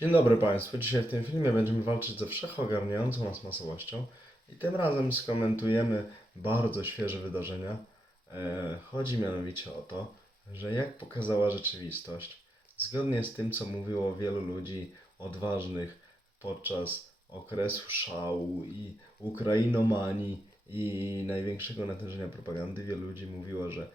Dzień dobry Państwu. Dzisiaj w tym filmie będziemy walczyć ze wszechogarniającą nas masowością i tym razem skomentujemy bardzo świeże wydarzenia. E, Chodzi mianowicie o to, że jak pokazała rzeczywistość, zgodnie z tym, co mówiło wielu ludzi odważnych podczas okresu szału i ukrainomanii i największego natężenia propagandy, wielu ludzi mówiło, że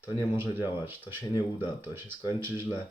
to nie może działać, to się nie uda, to się skończy źle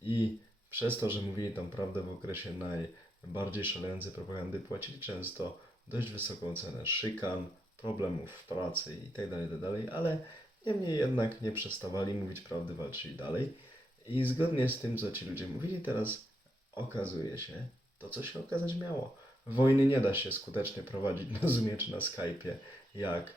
i przez to, że mówili tą prawdę w okresie najbardziej szalejącej propagandy, płacili często dość wysoką cenę szykan, problemów w pracy itd., itd., ale niemniej jednak nie przestawali mówić prawdy, walczyli dalej. I zgodnie z tym, co ci ludzie mówili, teraz okazuje się to, co się okazać miało. Wojny nie da się skutecznie prowadzić na Zoomie czy na Skype'ie, jak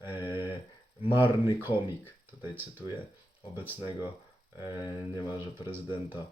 e, marny komik, tutaj cytuję obecnego e, niemalże prezydenta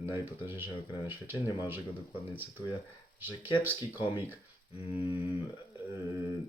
najpotężniejszego kraju na świecie, niemalże go dokładnie cytuję, że kiepski komik, mm,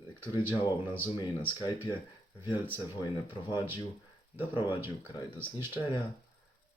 e, który działał na Zoomie i na Skype'ie, wielce wojnę prowadził, doprowadził kraj do zniszczenia,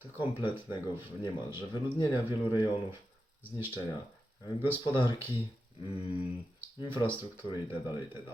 do kompletnego niemalże wyludnienia wielu rejonów, zniszczenia e, gospodarki, mm, infrastruktury itd., itd.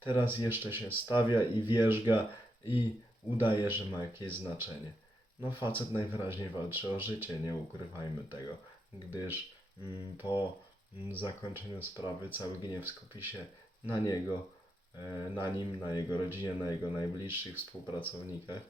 Teraz jeszcze się stawia i wierzga i udaje, że ma jakieś znaczenie. No facet najwyraźniej walczy o życie, nie ukrywajmy tego, gdyż mm, po mm, zakończeniu sprawy cały gniew skupi się na niego, e, na nim, na jego rodzinie, na jego najbliższych współpracownikach,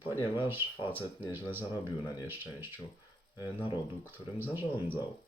ponieważ facet nieźle zarobił na nieszczęściu e, narodu, którym zarządzał.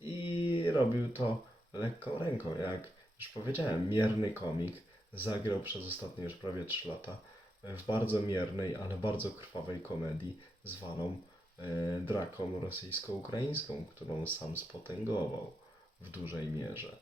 I robił to lekką ręką, jak już powiedziałem, mierny komik zagrał przez ostatnie już prawie 3 lata w bardzo miernej, ale bardzo krwawej komedii zwaną e, draką rosyjsko-ukraińską, którą sam spotęgował w dużej mierze.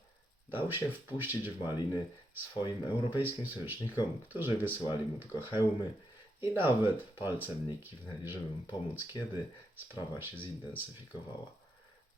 Dał się wpuścić w maliny swoim europejskim sojusznikom, którzy wysyłali mu tylko hełmy i nawet palcem nie kiwnęli, żeby mu pomóc, kiedy sprawa się zintensyfikowała.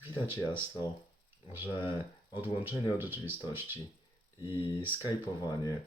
Widać jasno, że odłączenie od rzeczywistości i skajpowanie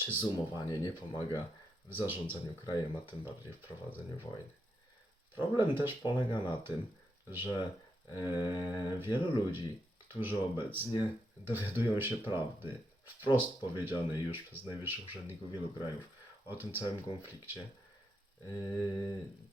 czy zoomowanie nie pomaga w zarządzaniu krajem, a tym bardziej w prowadzeniu wojny. Problem też polega na tym, że e, wielu ludzi, którzy obecnie dowiadują się prawdy, wprost powiedzianej już przez najwyższych urzędników wielu krajów o tym całym konflikcie, e,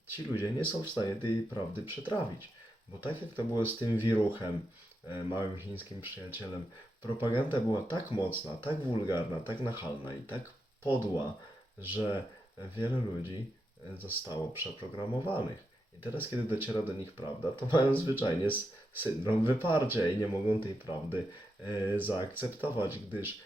ci ludzie nie są w stanie tej prawdy przetrawić. Bo tak jak to było z tym wiruchem, e, małym chińskim przyjacielem, propaganda była tak mocna, tak wulgarna, tak nachalna i tak podła, że wiele ludzi e, zostało przeprogramowanych. I teraz, kiedy dociera do nich prawda, to mają zwyczajnie syndrom wyparcia i nie mogą tej prawdy e, zaakceptować, gdyż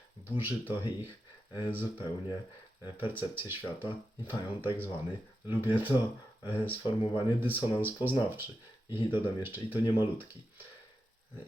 burzy to ich zupełnie percepcję świata i mają tak zwany, lubię to sformułowanie, dysonans poznawczy. I dodam jeszcze, i to nie malutki.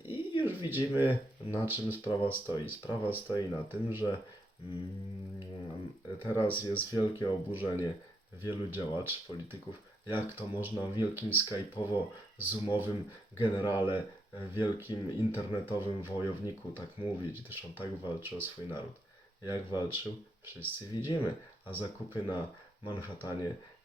I już widzimy, na czym sprawa stoi. Sprawa stoi na tym, że mm, teraz jest wielkie oburzenie wielu działaczy, polityków, jak to można wielkim skype'owo-zoomowym generale, e, wielkim internetowym wojowniku tak mówić, gdyż on tak walczy o swój naród. Jak walczył, wszyscy widzimy, a zakupy na Manhattanie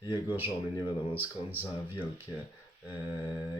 jego żony nie wiadomo skąd za wielkie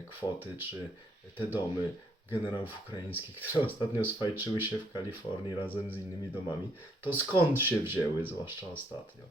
kwoty, czy te domy generałów ukraińskich, które ostatnio swajczyły się w Kalifornii razem z innymi domami, to skąd się wzięły, zwłaszcza ostatnio?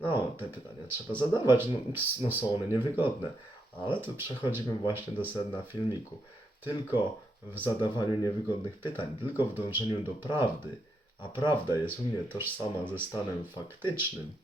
No, te pytania trzeba zadawać, no, no są one niewygodne, ale tu przechodzimy właśnie do sedna filmiku. Tylko w zadawaniu niewygodnych pytań, tylko w dążeniu do prawdy, a prawda jest u mnie tożsama ze stanem faktycznym,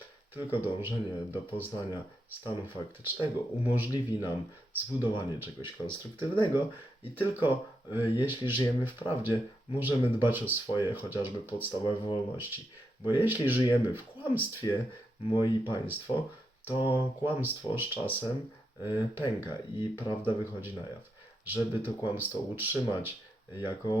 tylko dążenie do poznania stanu faktycznego umożliwi nam zbudowanie czegoś konstruktywnego i tylko e, jeśli żyjemy w prawdzie, możemy dbać o swoje chociażby podstawowe wolności. Bo jeśli żyjemy w kłamstwie, moi państwo, to kłamstwo z czasem e, pęka i prawda wychodzi na jaw. Żeby to kłamstwo utrzymać jako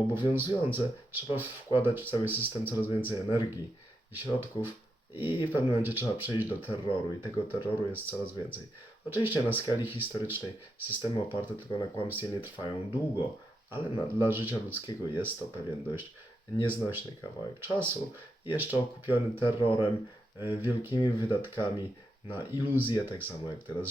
obowiązujące, trzeba wkładać w cały system coraz więcej energii i środków, i w pewnym momencie trzeba przejść do terroru, i tego terroru jest coraz więcej. Oczywiście na skali historycznej systemy oparte tylko na kłamstwie nie trwają długo, ale na, dla życia ludzkiego jest to pewien dość nieznośny kawałek czasu, jeszcze okupiony terrorem, e, wielkimi wydatkami na iluzje, tak samo jak teraz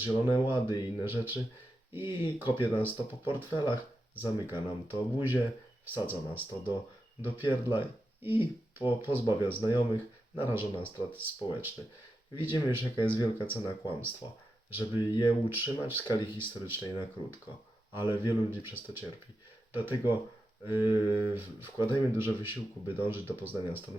Zielone Łady i inne rzeczy. i kopie nas to po portfelach, zamyka nam to buzię, wsadza nas to do, do pierdla i po, pozbawia znajomych, naraża na straty społeczne. Widzimy już, jaka jest wielka cena kłamstwa, żeby je utrzymać w skali historycznej na krótko, ale wielu ludzi przez to cierpi. Dlatego yy, wkładajmy dużo wysiłku, by dążyć do poznania stanu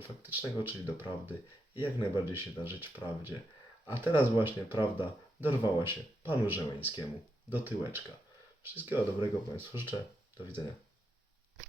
faktycznego, czyli do prawdy i jak najbardziej się da żyć w prawdzie. A teraz właśnie prawda dorwała się panu Żeleńskiemu do tyłeczka. Wszystkiego dobrego Państwu życzę. Do widzenia.